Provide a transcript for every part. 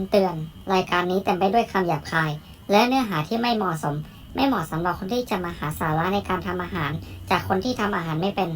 ำเตือน รายการนี้เต็มไปด้วยคำหยาบคาย และเนื้อหาที่ไม่เหมาะสม ไม่เหมาะสำหรับคนที่จะมาหาสาระในการทำอาหาร จากคนที่ทำอาหารไม่เป็น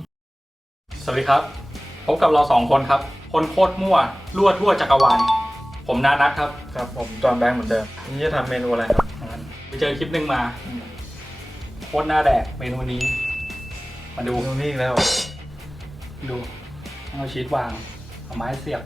สวัสดีครับ พบกับเราสองคนครับ คนโคตรมั่วรั่วทั่วจักรวาล ผมนานัทครับ ครับผมจอห์นแบงค์เหมือนเดิมนี่จะทำเมนูอะไรครับไปเจอคลิปหนึ่งมาโคตรหน้าแดกเมนูนี้ มาดู เมนูนี้อีกแล้วดูเอาชีสวางเอาไม้เสียบ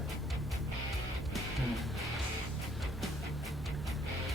อืม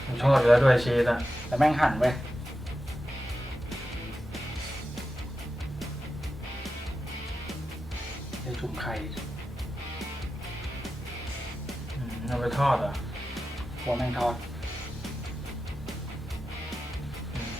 ผมชอบอยู่แล้วด้วยชีสอะแล้วแม่งหั่นไปได้จุ่มไข่อืมเอาไปทอดเหรอะหัวแม่งทอด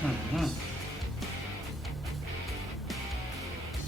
อื้อหือ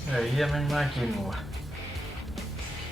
เฮ้ยเฮียแม่งน่ากินว่ะโอเค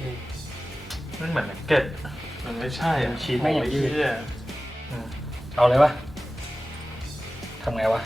มันเหมือนนักเก็ตอะมันไม่ใช่อะชีสแม่งอย่างยืดโเหี้ยอืม เอาเลยวะทำไงวะ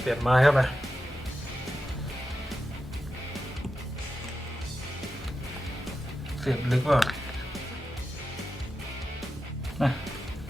เสียบไม้เข้าไปเสียบลึกว่ะนะ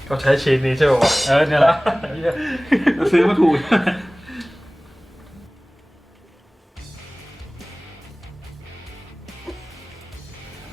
เขาใช้ชีสนี้ใช่ป่าวะเออเนี่ยแหละซื้อมาถูก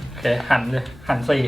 โอเค หั่นเลย หั่นสี่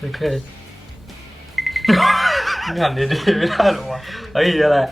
โอเคงานดีๆไม่ได้หรอวะเฮ้ยนี่แหละ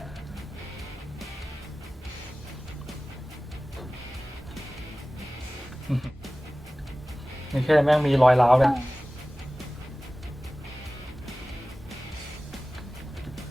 นี่แค่แม่งมีรอยร้าวเลย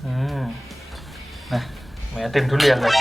อืมนะแหมเต็มทุเรียนเลย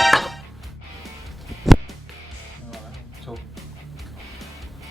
จุก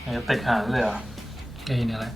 เนี่ยติดหางเลยเหรอเอ้ยเนี่ยแหล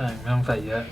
ออไม่ต้องใส่เยอะ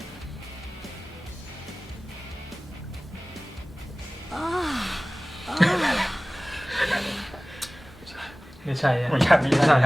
ไม่ใช่อะไม่ใช่ไม่ใช่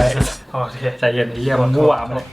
โอเคใจเย็นไอ้เหี้ยมันมั่วมันเลย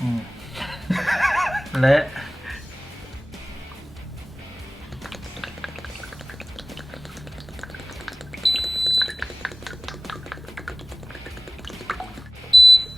อืมและ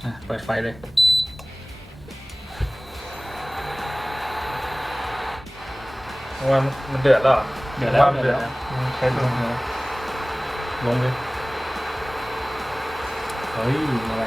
อะเปิดไฟเลย ว่ามันเดือดแล้วหรอเดือดแล้วามันเดือดแล้วนะอืมใช้ตัวนี้ลงเลยเฮ้ยอะไร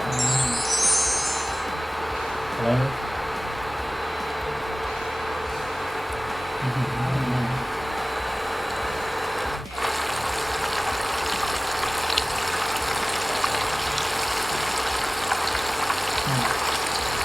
ลงเลยอื้อหือ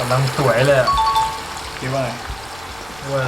กำลังสวยเลยอะคิดว่าไงว่า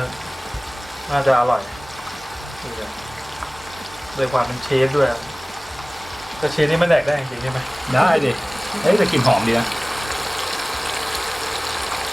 น่าจะอร่อยด้วยความเป็นเชฟด้วยอะแต่เชฟนี่มันแดกได้จริงๆใช่ไหมได้ดิเฮ้ยแต่กลิ่นหอมดีนะ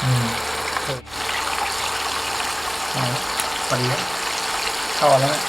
อืมเอาละพอดีแล้วเข้าแล้วนะ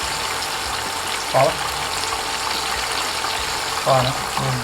พอแล้วพอแล้วอืม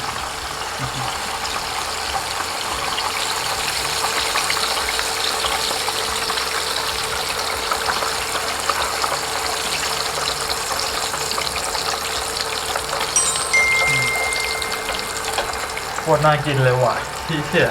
คตรน่ากินเลยว่ะพี่เชี่ย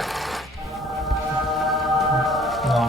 ลอง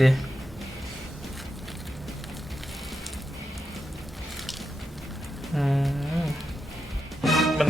ดิอืมมัน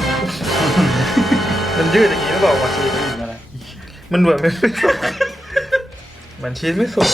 มันยืดอย่างนี้หรือเปล่าวะชีสอะไรมันเหมือนไม่สุกเหมือนชีสไม่สุก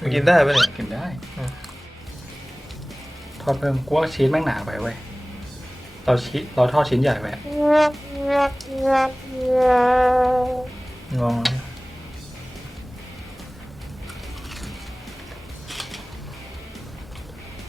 มันกินได้ปะเนี่ยกินได้อืมทอดเพิ่มกลัวชีสแม่งหนาไปเว้ยเราชีสเราทอดชิ้นใหญ่ไปอะ งองดิ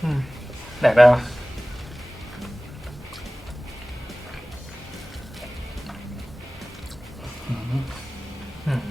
อืมแดกได้ปะอืม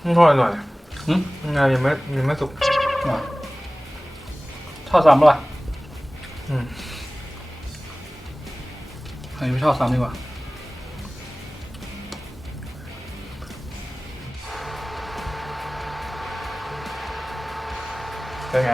ต้องทอดหน่อยหึงานยังไม่ยังไม่สุก ทอดซ้ำปะล่ะ อืม อันนี้ไม่ทอดซ้ำดีกว่าเป็นไง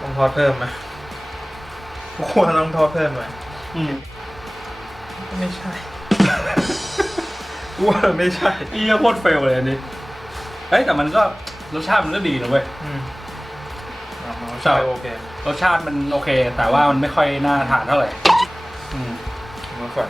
ต้องทอดเพิ่มไหมควรต้องทอดเพิ่มไหมอืมไม่ใช่ กูว่าไม่ใช่ อีโคตรเฟลเลยอันนี้ เฮ้ยแต่มันก็รสชาติมันก็ดีนะเว้ย อืม อ่าใช่โอเครสชาติมันโอเค แต่ว่ามันไม่ค่อยน่าทานเท่าไหร่อืมมาก่อน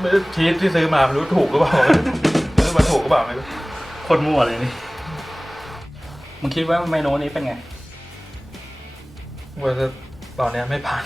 ไม่รู้ชีสที่ซื้อมาไม่รู้ถูกหรือเปล่าไม่รู้มันถูกหรือเปล่าไม่รู้โคตรมั่วเลยนี่มึงคิดว่าเมนูนี้เป็นไงว่าจะตอนเนี้ยไม่ผ่าน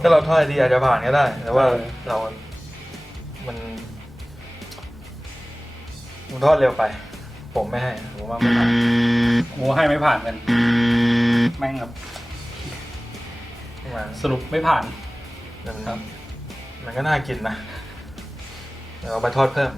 ถ้าเราทอดดีอาจจะผ่านก็ได้ แต่ว่าเออเรา มันมันทอดเร็วไป ผมไม่ให้ ผมว่าไม่ผ่านกูให้ไม่ผ่านกัน แม่งแบบประมาณสรุปไม่ผ่านนั้นครับ มันก็น่ากินนะเดี๋ยวเราไปทอดเพิ่ม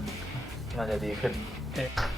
น่าจะดีขึ้น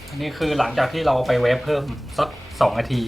อันนี้คือหลังจากที่เราไปเวฟเพิ่มสักสองนาที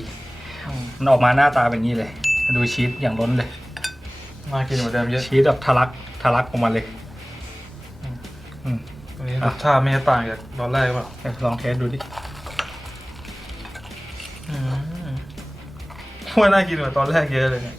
มันออกมาหน้าตาเป็นงี้เลย ดูชีสอย่างล้นเลย น่ากินเหมือนเดิมเยอะชีสแบบทะลักทะลักออกมาเลย อืมอืมตรงนี้รอะสชาติไม่ต่างจากตอนแรกหรือเปล่าเดี๋ยวลองเทสดูดิ อืม ว่าน่ากินกว่าตอนแรกเยอะเลยเนี่ย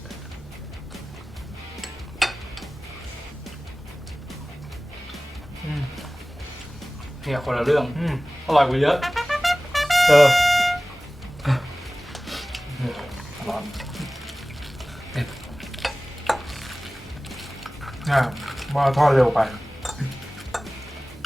อืมเนี่ยคนละเรื่อง อืมอร่อยกว่าเยอะเออร้อนเด็ดอ่าว่าทอดเร็วไป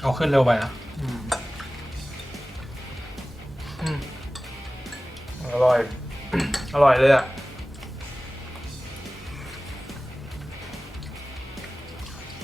เอาขึ้นเร็วไปอะอืม อืมอร่อย อร่อยเลยอะ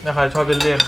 ถ้าใครชอบเลี่ยน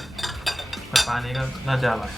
ๆแบบปลานี้ก็น่าจะอร่อย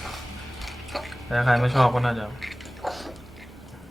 แต่ถ้าใครไม่ชอบก็น่าจะ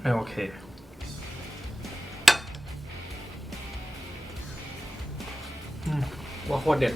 ไม่โอเคอืมว่าโคตรเด็ด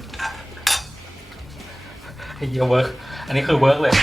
ไอ้เหี้ยเวิร์กอันนี้คือเวิร์กเลย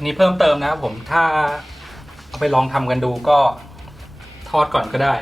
อันนี้เพิ่มเติมนะครับผมถ้าเอาไปลองทำกันดูก็ทอดก่อนก็ได้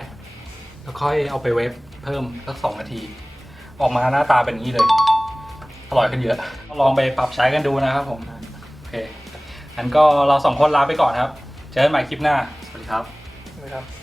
แล้วค่อยเอาไปเวฟเพิ่มสักสองนาที ออกมาหน้าตาเป็นอย่างนี้เลย อร่อยขึ้นเยอะ ลองไปปรับใช้กันดูนะครับผม โอเคงั้นก็เราสองคนลาไปก่อนครับ เจอกันใหม่คลิปหน้า สวัสดีครับ สวัสดีครับ